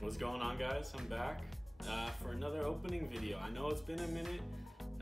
What's going on guys? I'm back uh, for another opening video. I know it's been a minute.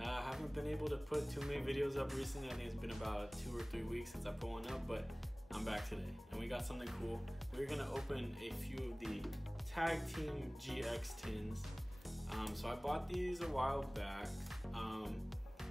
Uh, I haven't been able to put too many videos up recently. I think it's been about two or three weeks since I put one up, but I'm back today. And we got something cool. We're gonna open a few of the Tag Team GX tins. Um, so I bought these a while back um,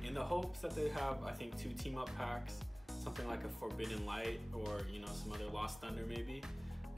in the hopes that they have, I think, two team up packs, something like a Forbidden Light or, you know, some other Lost Thunder maybe,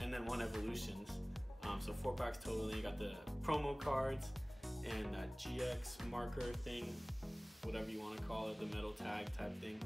and then one Evolutions. Um, so four packs total. Then you got the promo cards and that GX marker thing, whatever you want to call it, the metal tag type thing.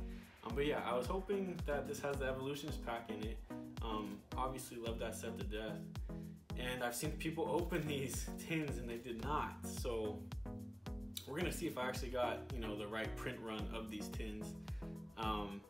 Um, but yeah, I was hoping that this has the Evolutions pack in it. Um, obviously, love that set to death. And I've seen people open these tins and they did not. So we're gonna see if I actually got you know the right print run of these tins. Um,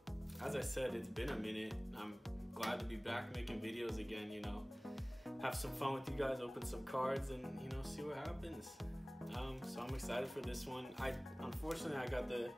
as I said, it's been a minute. I'm glad to be back making videos again. You know, have some fun with you guys, open some cards, and you know, see what happens. Um, so I'm excited for this one. I unfortunately I got the,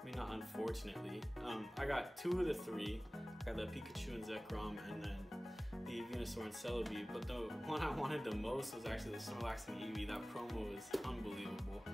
I mean not unfortunately, um, I got two of the three. I got the Pikachu and Zekrom, and then the Venusaur and Celebi. But the one I wanted the most was actually the Snorlax and Eevee. That promo is unbelievable.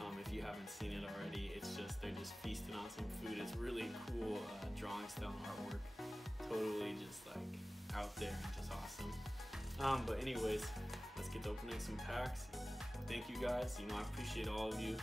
Um, if you haven't seen it already, it's just they're just feasting on some food. It's really cool uh, drawing style artwork. Totally just like out there and just awesome. Um, but anyways, let's get to opening some packs. Thank you guys. You know, I appreciate all of you.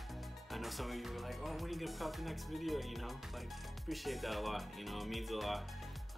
I know some of you were like, oh, when are you gonna put out the next video? You know, like appreciate that a lot. You know, it means a lot.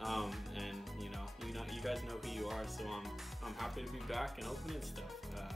Um, and you know, you know, you guys know who you are, so I'm I'm happy to be back and opening stuff. Uh,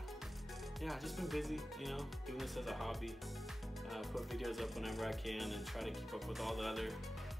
yeah, just been busy, you know, doing this as a hobby. Uh, put videos up whenever I can and try to keep up with all the other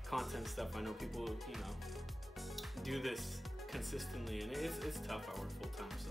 content stuff. I know people, you know, do this consistently, and it's it's tough. I work full time, so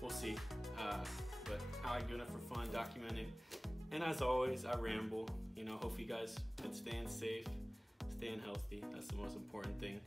we'll see. Uh, but I like doing it for fun, documenting. And as always, I ramble. You know, hope you guys been staying safe, staying healthy. That's the most important thing.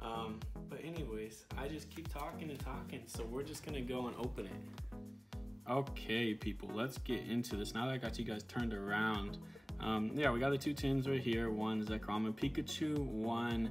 Um, but anyways, I just keep talking and talking, so we're just gonna go and open it. Okay, people, let's get into this. Now that I got you guys turned around, um, yeah, we got the two tins right here. One Zekrom and Pikachu, one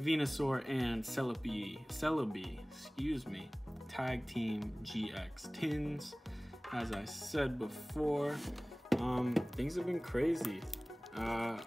Venusaur and Celebi, Celebi, excuse me, Tag Team GX tins. As I said before, um, things have been crazy. Uh,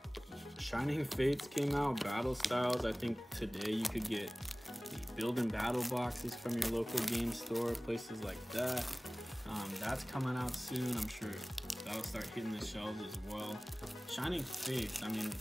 Shining Fates came out, Battle Styles. I think today you could get building battle boxes from your local game store, places like that. Um, that's coming out soon. I'm sure that'll start hitting the shelves as well. Shining Fates, I mean,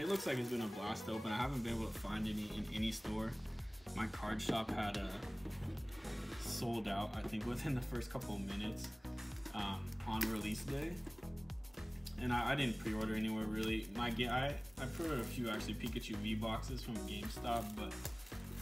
it looks like it's been a blast to open. I haven't been able to find any in any store. My card shop had a sold out, I think, within the first couple of minutes um, on release day. And I, I didn't pre-order anywhere really. My I I pre-ordered a few actually Pikachu V boxes from GameStop, but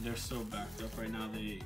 they're so backed up right now. They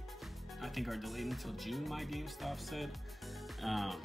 I think are delayed until June. My GameStop said, um,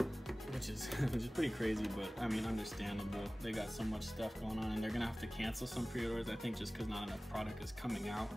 which is which is pretty crazy, but I mean understandable. They got so much stuff going on, and they're gonna have to cancel some pre-orders. I think just because not enough product is coming out,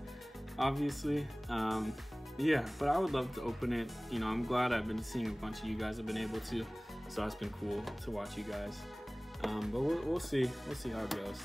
obviously. Um, yeah, but I would love to open it. You know, I'm glad I've been seeing a bunch of you guys have been able to, so it's been cool to watch you guys. Um, but we'll, we'll see. We'll see how it goes.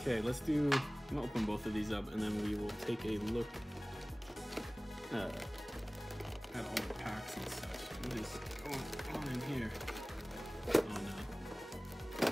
Okay, let's do. I'm gonna open both of these up, and then we will take a look uh, all the packs and such. What is going on in here? Oh no.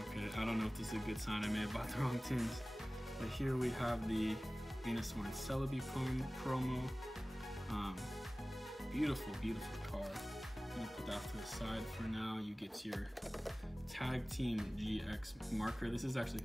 Okay, I don't know if this is a good sign. I may have bought the wrong tins. But here we have the Venusaur and Celebi promo. Um, beautiful, beautiful card. I'm gonna put that to the side for now. You get your Tag Team GX marker. This is actually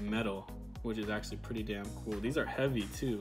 metal, which is actually pretty damn cool. These are heavy too.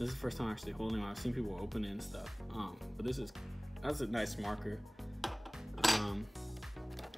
This is the first time I'm actually holding one. I've seen people open it and stuff. Um, but this is, that's a nice marker. Um,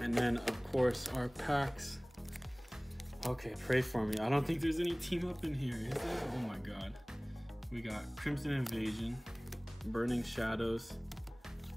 and then of course our packs. Okay, pray for me. I don't think there's any team up in here, is there? Oh my God. We got Crimson Invasion, Burning Shadows,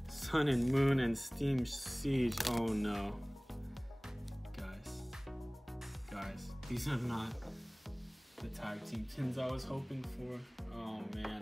Sun and Moon, and Steam Siege. Oh no. Guys, guys, these are not the tag team tins I was hoping for. Man,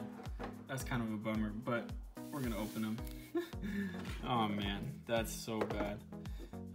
that's kind of a bummer, but we're gonna open them. oh man, that's so bad.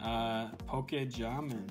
Uh, Poke Jamin.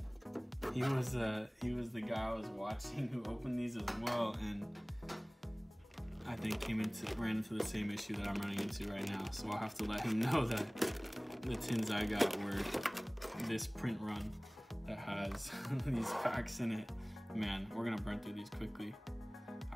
He was uh, he was the guy I was watching who opened these as well, and I think came into ran into the same issue that I'm running into right now. So I'll have to let him know that the tins I got were this print run that has these packs in it. Man, we're gonna burn through these quickly.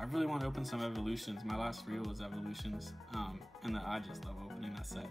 I really want to open some evolutions. My last reel was evolutions, um, and I just love opening that set.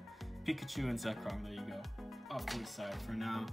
Pikachu and Zekrom, there you go. Off to the side for now.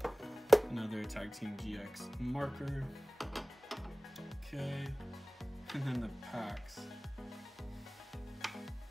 Another Tag Team GX marker. Okay, and then the packs.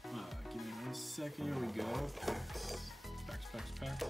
Uh, give me one second, here we go. Packs, packs, packs, packs.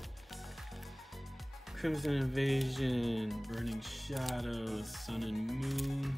Crimson Invasion, Burning Shadows, Sun and Moon,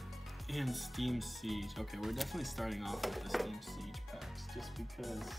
and Steam Siege. Okay, we're definitely starting off with the Steam Siege packs just because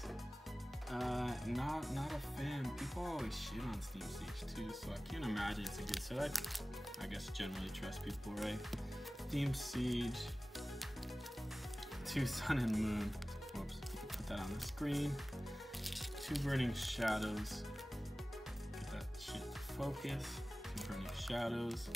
uh, not not a fan. People always shit on Steam Siege too, so I can't imagine it's a good set. I, guess generally trust people, right? Steam Siege, two Sun and Moon. Whoops, put that on the screen. Two Burning Shadows. Get that shit to focus. Two Burning Shadows.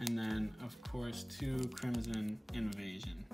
And then, of course, two Crimson Invasion.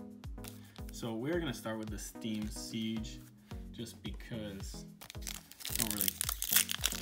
So we're gonna start with the Steam Siege, just because I don't really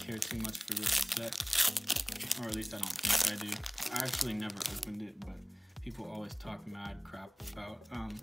care too much for this set, or at least I don't think I do. I actually never opened it, but people always talk mad crap about um,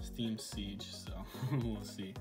Steam Siege, so we'll see.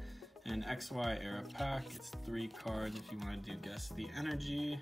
And XY Era Pack, it's three cards if you want to do Guess the Energy.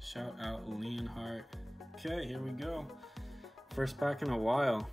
Shout out Leonhart. Okay, here we go. First pack in a while.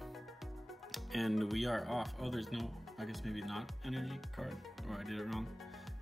And we are off. Oh, there's no, I guess maybe not energy card, or I did it wrong.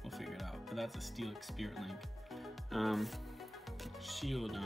We'll figure it out. But that's a Steelix Spirit Link. Um, Shieldon.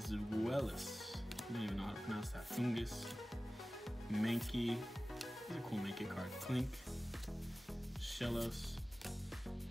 Zweilous. I don't even know how to pronounce that. Foongus. Mankey. This is a cool Mankey card. Klink. Shellos.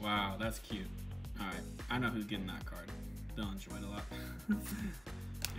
Wow, that's cute. Alright, I know who's getting that card. They'll enjoy it a lot.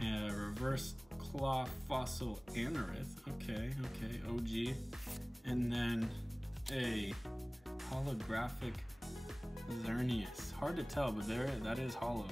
a reverse claw fossil anorith. Okay, okay, OG. And then a holographic Xerneas. Hard to tell, but there that is holo.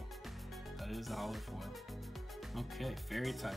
That is a holo foil. Okay, fairy type.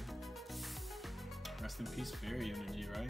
Rest in peace, fairy energy, right?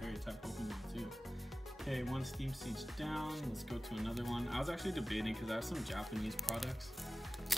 Fairy type Pokemon too. Okay, one Steam Siege down. Let's go to another one. I was actually debating because I have some Japanese products.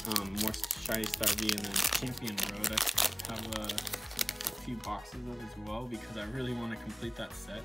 Um, more Shiny Star V and then Champion Road. I have a, a few boxes of as well because I really want to complete that set.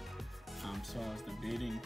Um, so I was debating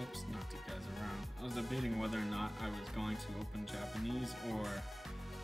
Oops, knocked you guys around. I was debating whether or not I was going to open Japanese or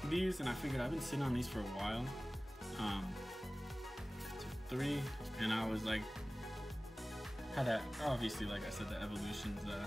these, and I figured I've been sitting on these for a while. Um, three, and I was like, had that, obviously, like I said, the evolutions, uh,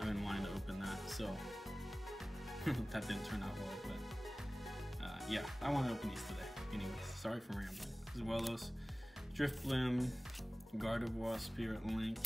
I've been wanting to open that, so that didn't turn out well, but uh, yeah, I want to open these today. Anyways, sorry for rambling. As well as Drifblim, Gardevoir Spirit Link,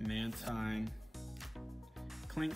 Mantine, Klink,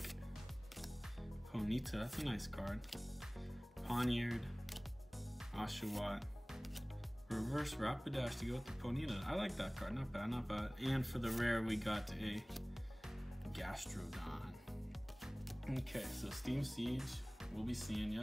Ponyta, that's a nice card, Pawniard, Oshawott, Reverse Rapidash to go with the Ponyta. I like that card, not bad, not bad. And for the rare, we got a Gastrodon. Okay, so Steam Siege, we'll be seeing ya.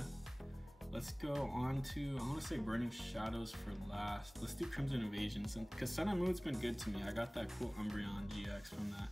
Let's go on to, I want to say Burning Shadows for last. Let's do Crimson Invasion, Because Sun and Moon's been good to me. I got that cool Umbreon GX from that.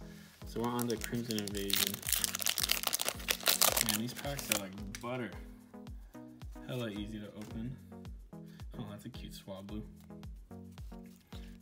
So we're on to Crimson Invasion. Man, these packs are like butter. Hella easy to open. Oh, that's a cute Swablu.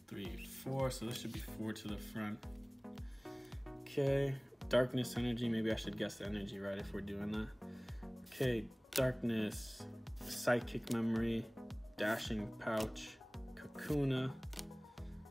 Three, four, so this should be four to the front. Okay, Darkness Energy, maybe I should guess the energy right if we're doing that. Okay, Darkness, Psychic Memory, Dashing Pouch, Kakuna,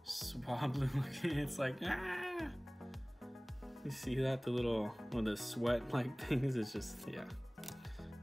Swablu, it's like, ah! You see that? The little, well, the sweat-like things is just, yeah.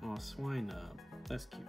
Oh, Swinub, that's cute.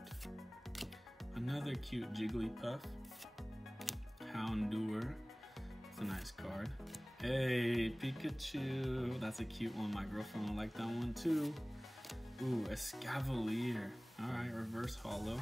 Another cute Jigglypuff. Houndour, it's a nice card. Hey, Pikachu, that's a cute one. My girlfriend will like that one too. Ooh, Escavalier. All right, reverse holo.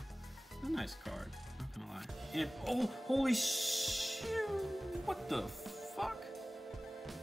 A nice card, not gonna lie. And, oh, holy shit, what the fuck?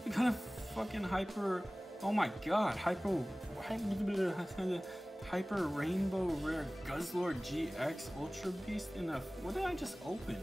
We got a fucking hyper, oh my god, hyper, hyper rainbow rare Guzzlord GX Ultra Beast in a, what did I just open?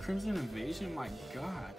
Crimson Invasion, my god.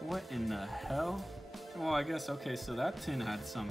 What in the hell? Well, I guess, okay, so that tin had some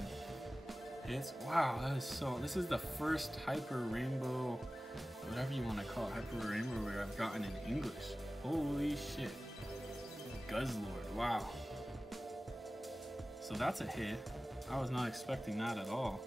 hits. Wow, that is so, this is the first Hyper Rainbow, whatever you want to call it, Hyper Rainbow rare I've gotten in English. Holy shit. Guzzlord, wow. So that's a hit. I was not expecting that at all.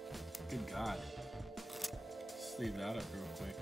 Good God. Just leave that up real quick.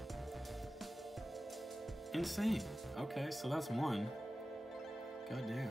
Insane. Okay, so that's one. God damn.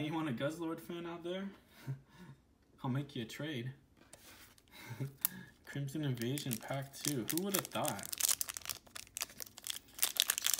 Anyone a Guzzlord fan out there? I'll make you a trade. Crimson Invasion Pack 2. Who would have thought?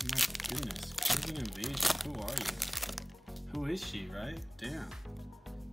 My goodness. Crimson Invasion. Who are you? Who is she, right? Damn.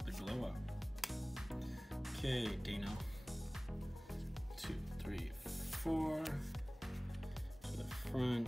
The glow up. Okay, Dano. Two, three, four. To the front.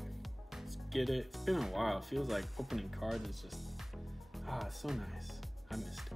Let's get it. It's been a while. It feels like opening cards is just ah, so nice. I missed it.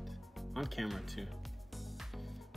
On camera too.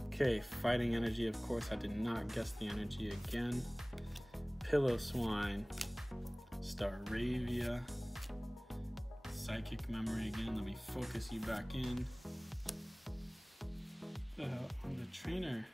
Okay, fighting energy, of course. I did not guess the energy again. Piloswine, Staravia, Psychic Memory again. Let me focus you back in. The hell? The trainer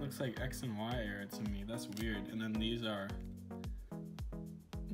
looks like X and Y era to me. That's weird. And then these are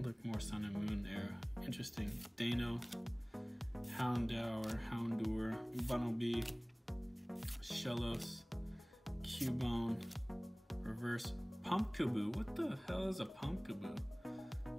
look more Sun and Moon era. Interesting. Dano, Houndour, Houndour, Bunnelby, Shellos, Cubone, Reverse Pumpkaboo. What the hell is a Pumpkaboo?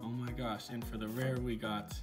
Oh my gosh, and for the rare we got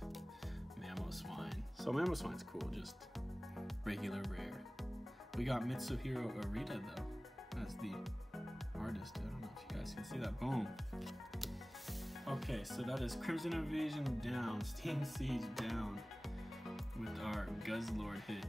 Mamoswine. So Mamoswine's cool, just regular rare. We got Mitsuhiro Arita though, as the artist. I don't know if you guys can see that. Boom. Okay, so that is Crimson Invasion down, Steam Siege down Guzzlord hit.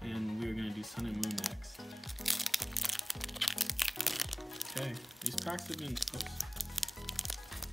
And we're gonna do Sun and Moon next. Okay, these packs have been, oops.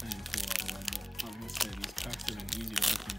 I didn't pull all the way, but I was gonna say these packs have been easy to open.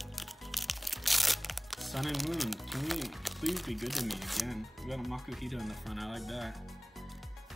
Sun and Moon, can we please be good to me again? We got a Makuhita in the front, I like that.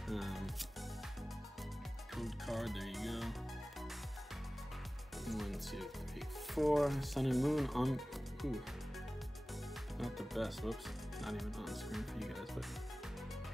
Um, code card, there you go. One, two, three, four. Sun and Moon on, ooh, not the best, whoops not even on screen for you guys, but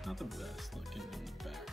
not the best looking in the back.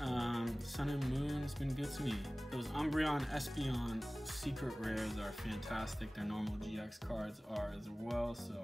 Um, Sun and Moon's been good to me. Those Umbreon, Espeon secret rares are fantastic. Their normal GX cards are as well, so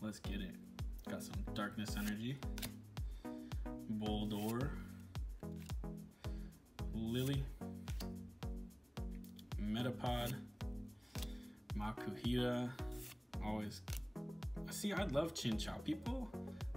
let's get it. Got some Darkness Energy, Boldore, Lillie, Metapod, Makuhita, See, I love Chinchou. People,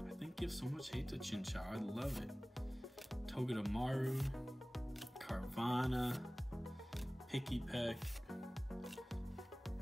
I think, give so much hate to Chinchou. I love it. Togedemaru, Carvanha, Pikipek.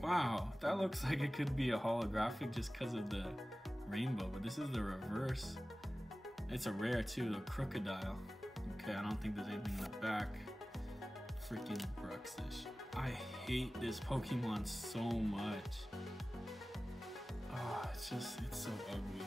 Wow, that looks like it could be a holographic just because of the rainbow, but this is the reverse. It's a rare too, the Krookodile. Okay, I don't think there's anything in the back. Freaking Bruxish. I hate this Pokemon so much it's just it's so ugly.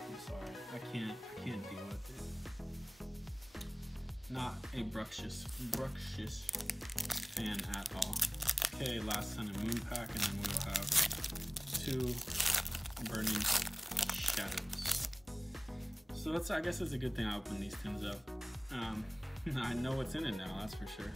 I'm sorry. I can't I can't deal with it. Not a Bruxish Bruxish fan at all. Okay, last Sun and Moon pack, and then we'll have two Burning Shadows. So that's I guess it's a good thing I opened these tins up. Um, I know what's in it now, that's for sure.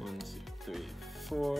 One, two, three, four,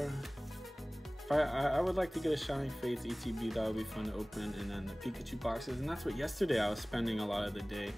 I, I would like to get a Shining Fates ETB, that would be fun to open, and then the Pikachu boxes, and that's what yesterday I was spending a lot of the day,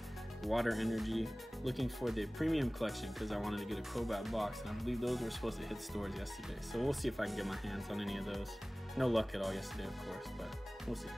Water Energy, looking for the premium collection because I wanted to get a Crobat box, and I believe those were supposed to hit stores yesterday, so we'll see if I can get my hands on any of those. No luck at all yesterday, of course, but we'll see.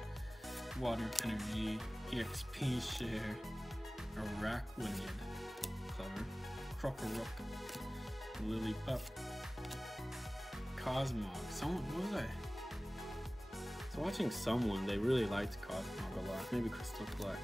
Water Energy, EXP Share, Araquanid, clever, Krokorok, Lillipup, Cosmog. Someone, what was I? So watching someone, they really liked Cosmog a lot. Maybe Crystal Flex.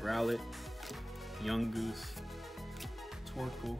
Rowlet, Goose, Torkoal,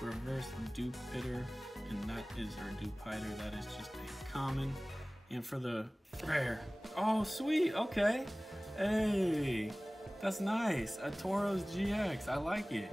Reverse Dewpider, and that is our Dewpider. That is just a common. And for the rare, oh sweet, okay. Hey, that's nice. A Tauros GX, I like it.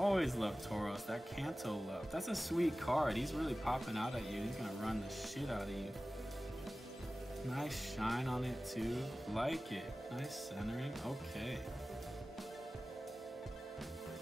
Always love Tauros. That Kanto love. That's a sweet card. He's really popping out at you. He's gonna run the shit out of you. Nice shine on it too. Like it. Nice centering. Okay.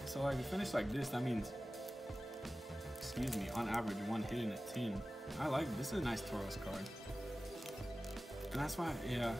So like, we finish like this, that means, excuse me, on average, one hit in a tin. I like, this is a nice Tauros card. And that's why, yeah,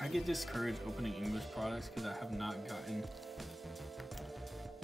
I get discouraged opening English products because I have not gotten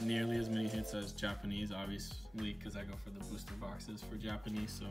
nearly as many hits as Japanese, obviously, because I go for the booster boxes for Japanese, so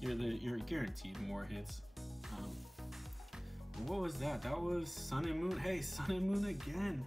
you're, the, you're guaranteed more hits. Um, what was that? That was Sun and Moon. Hey, Sun and Moon again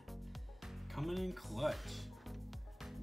coming in clutch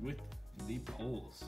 with the poles.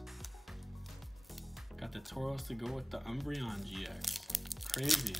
Got the Tauros to go with the Umbreon GX. Crazy.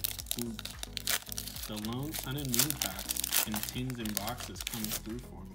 The lone Sun and Moon packs in tins and boxes coming through for me.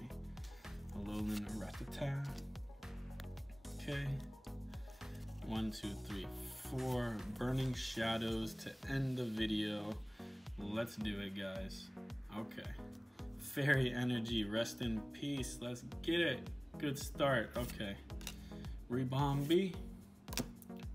Alolan Rattata. Okay. One, two, three, four. Burning Shadows to end the video. Let's do it, guys. Okay. Fairy Energy, rest in peace. Let's get it. Good start. Okay. Ribombee.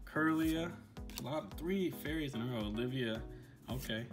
Kirlia. A lot of three fairies in a row. Olivia. Okay.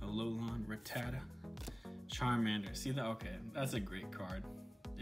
Alolan Rattata. Charmander. See that? Okay. That's a great card.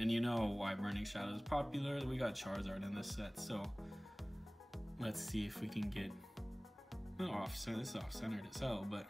And you know why Burning Shadow is popular. We got Charizard in this set. So let's see if we can get not off center. This is off centered as hell, but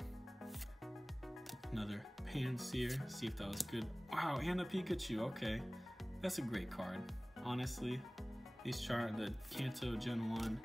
another Pansear, see if that was good. Wow, and a Pikachu, okay. That's a great card, honestly. These char the Kanto Gen 1,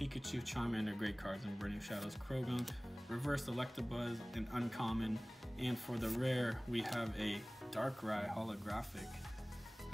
Pikachu, Charmander, great cards in Burning Shadows, Croagunk, Reverse Electabuzz, an uncommon, and for the rare, we have a Darkrai holographic.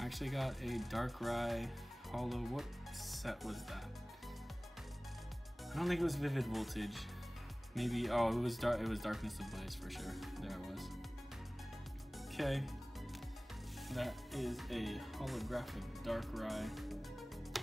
I actually got a Darkrai holo, what set was that? I don't think it was Vivid Voltage. Maybe, oh, it was dark. It was Darkness Ablaze for sure. There it was. Okay, that is a holographic Darkrai,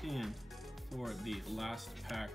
and for the last pack,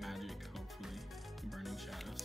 Magic, hopefully, Burning Shadows.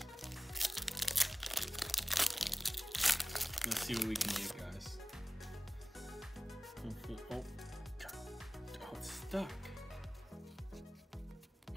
Let's see what we can get, guys. Hopefully, oh, oh, it's stuck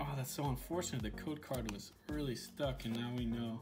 Oh, that's so unfortunate. The code card was really stuck and now we know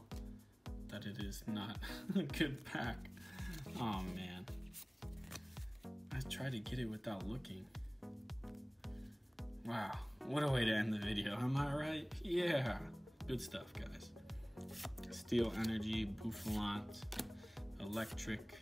that it is not a good pack. Oh man. I tried to get it without looking. Wow, what a way to end the video, am I right? Yeah, good stuff guys. Steel Energy, Bouffalant, Electric,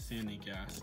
Simisage, Sandygast.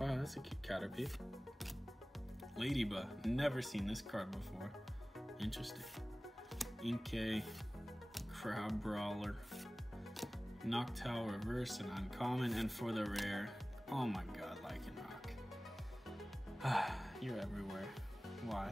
Wow, that's a cute Caterpie. Ladybug. Never seen this card before. Interesting. Inkay, Crabrawler, Noctowl Reverse and Uncommon, and for the rare, oh my god, Lycanroc. You're everywhere. Why?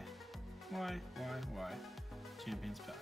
Why? Why? Why? Champion's Path.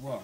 Well,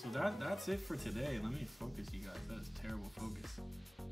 so that that's it for today. Let me focus, you guys. That is terrible focus.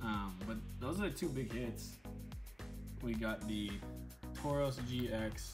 Um, but those are the two big hits. We got the Tauros GX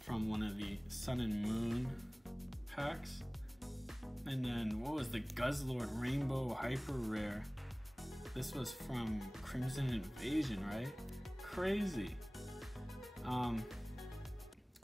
from one of the Sun and Moon packs. And then what was the Guzzlord Rainbow Hyper Rare? This was from Crimson Invasion, right? Crazy. Um,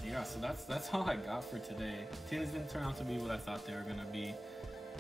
yeah, so that's that's all I got for today. Tins didn't turn out to be what I thought they were gonna be.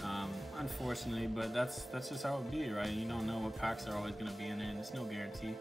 Um, unfortunately, but that's that's just how it be, right? You don't know what packs are always gonna be in it, and it's no guarantee.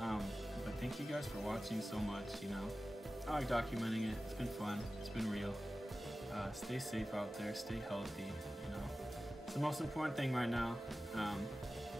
Um, but thank you guys for watching so much, you know. I like documenting it. It's been fun. It's been real. Uh, stay safe out there. Stay healthy, you know. It's the most important thing right now. Um,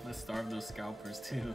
let's starve those scalpers too.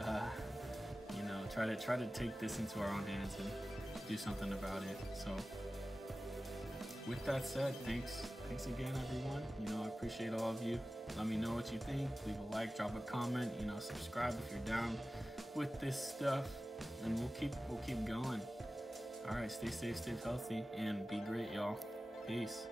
Uh, you know, try to try to take this into our own hands and do something about it. So with that said, thanks thanks again everyone. You know, I appreciate all of you. Let me know what you think. Leave a like, drop a comment, you know, subscribe if you're down with this stuff, and we'll keep we'll keep going. All right, stay safe, stay healthy, and be great, y'all. Peace.